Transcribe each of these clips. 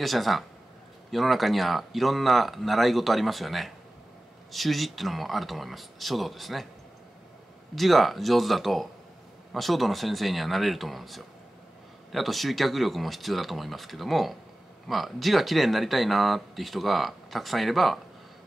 吉谷さん世の中にはいろんな習い事ありますよね。習字っていうのもあると思います。書道ですね。字が上手だと、まあ、書道の先生にはなれると思うんですよ。であと集客力も必要だと思いますけども、まあ、字がきれいになりたいなって人がたくさんいれば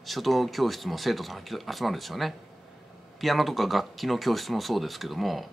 書道教室も生徒さん集まるでしょうね。ピアノとか楽器の教室もそうですけども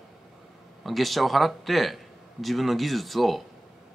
月謝を払って自分の技術を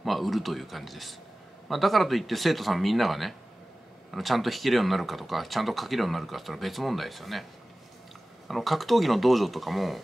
まあ売るという感じです。まあ、だからといって生徒さんみんながねあのちゃんと弾けるようになるかとかちゃんと書けるようになるかって言ったら別問題ですよね。あの格闘技の道場とかも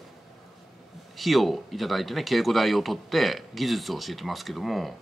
費用を頂いてね稽古代を取って技術を教えてますけども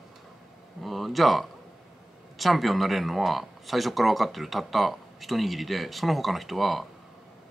じゃあチャンピオンになれるのは最初から分かってるたった一握りでその他の人は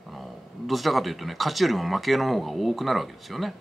あのどちらかというとね勝ちよりも負けの方が多くなるわけですよね。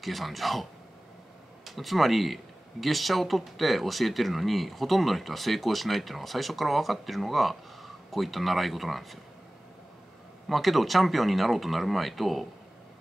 計算上。つまり月謝を取って教えてるのにほとんどの人は成功しないっていうのが最初から分かってるのがこういった習い事なんですよ。まあけどチャンピオンになろうとなる前と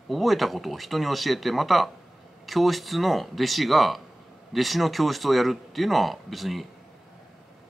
覚えたことを人に教えてまた教室の弟子が弟子の教室をやるっていうのは別に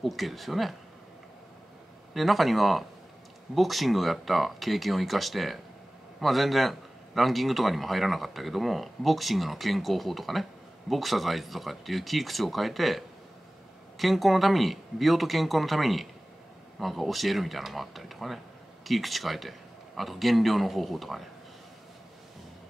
OK ですよね。で中にはボクシングをやった経験を生かしてまあ全然ランキングとかにも入らなかったけどもボクシングの健康法とかねボクササイズとかっていう切り口を変えて健康のために美容と健康のためになんか教えるみたいなのもあったりとかね。切り口変えてあと減量の方法とかね。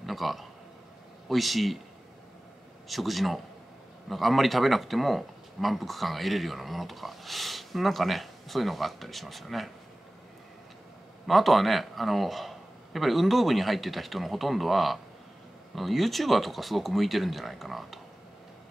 なんか美味しい食事のなんかあんまり食べなくても満腹感が得れるようなものとか。なんかねそういうのがあったりしますよね。まあ、あとはねあのやっぱり運動部に入ってた人のほとんどは YouTuber とかすごく向いてるんじゃないかなと。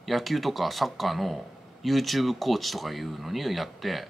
野球とかサッカーの YouTube コーチとかいうのにやって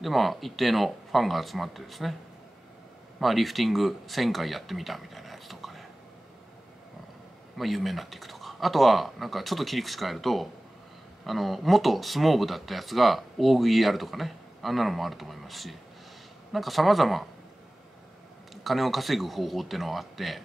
でまあ一定のファンが集まってですね。まあリフティング1,000回やってみたみたいなやつとかね、まあ有名になっていくとか。あとはなんかちょっと切り口変えるとあの元相撲部だったやつが大食いやるとかね。あんなのもあると思いますし。なんかさまざま金を稼ぐ方法っていうのはあって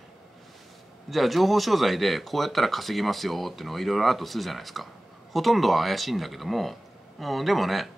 じゃあ情報商材でこうやったら稼ぎますよっていうのがいろいろあるとするじゃないですか。ほとんどは怪しいんだけども、うん、でもね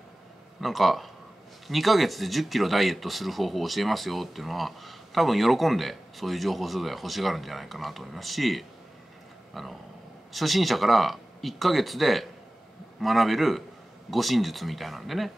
なんか2ヶ月で1 0キロダイエットする方法を教えますよっていうのは多分喜んでそういう情報素材欲しがるんじゃないかなと思いますしあの初心者から1ヶ月で学べる護身術みたいなんでね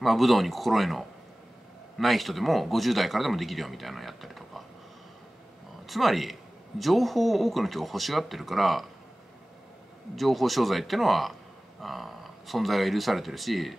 まあ武道に心得のない人でも50代からでもできるよみたいなのをやったりとか。つまり情報を多くの人が欲しがってるから情報商材っていうのはあ存在が許されてるし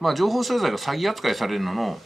まあ情報商材が詐欺扱いされるのの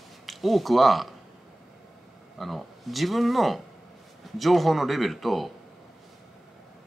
多くはあの自分の情報のレベルと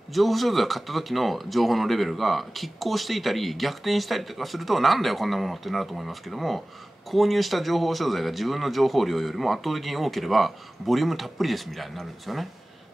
情報商材を買った時の情報のレベルが拮抗していたり逆転したりとかするとなんだよこんなものってなると思いますけども購入した情報商材が自分の情報量よりも圧倒的に多ければボリュームたっぷりですみたいになるんですよね。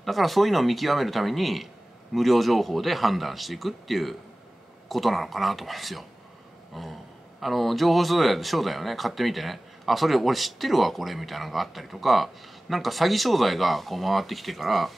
だからそういうのを見極めるために無料情報で判断していくっていうことなのかなと思うんですよ、うん、あの情報商材商材をね買ってみてね。あそれ俺知ってるわこれみたいなのがあったりとかなんか詐欺商材がこう回ってきてから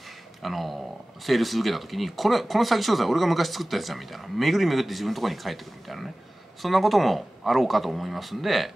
あのセールス受けた時にこれこの詐欺商材俺が昔作ったやつじゃんみたいな。巡り巡って自分のとこに帰ってくるみたいなね。そんなこともあろうかと思いますんで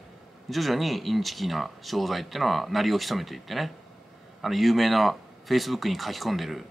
徐々にインチキな商材っていうのは鳴りを潜めていってね。あの有名なフェイスブックに書き込んでる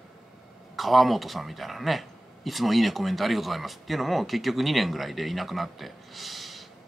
川本さんみたいなね。いつもいいねコメントありがとうございますっていうのも結局2年ぐらいでいなくなって。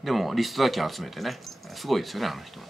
でもリストだけ集めてね。すごいですよねあの人も、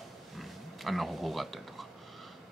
うん、あんな方法があったりとか。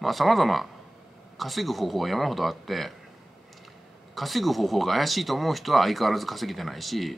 まあさまざま稼ぐ方法は山ほどあって稼ぐ方法が怪しいと思う人は相変わらず稼げてないし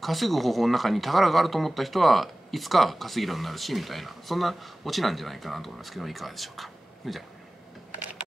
稼ぐ方法の中に宝があると思った人はいつか稼げるようになるしみたいなそんなオチなんじゃないかなと思いますけどいかがでしょうか。じゃあ。